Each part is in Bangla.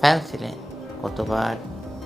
ফ্যান ছিলেন, কতবার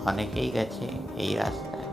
অনেকেই গেছে এই রাস্তায়।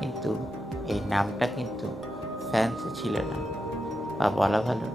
কিন্তু এই নামটা কিন্তু ফ্যান্সি ছিল না। বা বলা ভালো,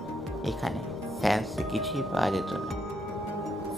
এখানে ফ্যান্সি কিছুই পাওয়া যেত না।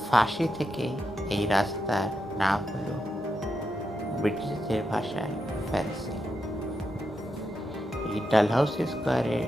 ফাঁসি থেকে এই রাস্তার নাম হলো ব্রিটিশদের ভাষায় ফ্যান্সি এই ডালহাউস স্কোয়ারের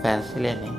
ফ্যান্সি লেনে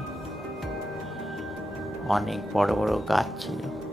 অনেক বড় বড় গাছ ছিল।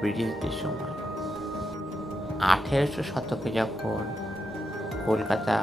ব্রিটিশদের সময়। আঠেরোশো শতকে যখন কলকাতা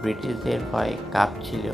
ব্রিটিশদের ভয়ে কাঁপছিল,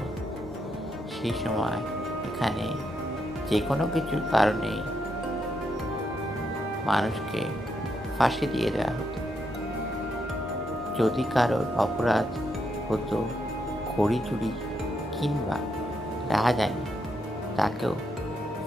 সেই সময় এখানে যে কোনো কিছুর কারণেই মানুষকে ফাঁসি দিয়ে দেওয়া হতো। যদি কারোর অপরাধ হতো খড়ি চুরি কিংবা রাহাজানি, তাকেও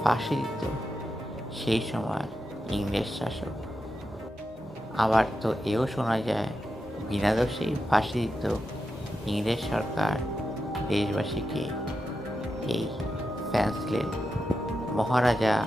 ফাঁসি দিত। সেই সময় ইংরেজ শাসক। আবার তো এও শোনা যায়, বিনা দোষেই ফাঁসি দিত ইংরেজ সরকার দেশবাসীকে। এই ফ্যান্সলেন মহারাজা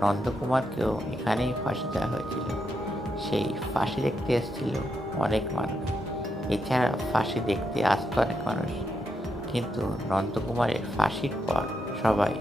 নন্দকুমারকেও এখানেই ফাঁসি দেওয়া হয়েছিল। সেই ফাঁসি দেখতে এসেছিল অনেক মানুষ। এছাড়া ফাঁসি দেখতে আসতো অনেক মানুষ। কিন্তু নন্দকুমারের ফাঁসির পর সবাই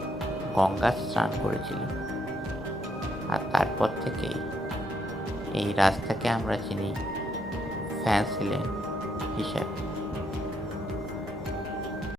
গঙ্গা স্নান করেছিল। আর তারপর থেকেই এই রাস্তাকে আমরা চিনি ফ্যান্সি লেন হিসাবে।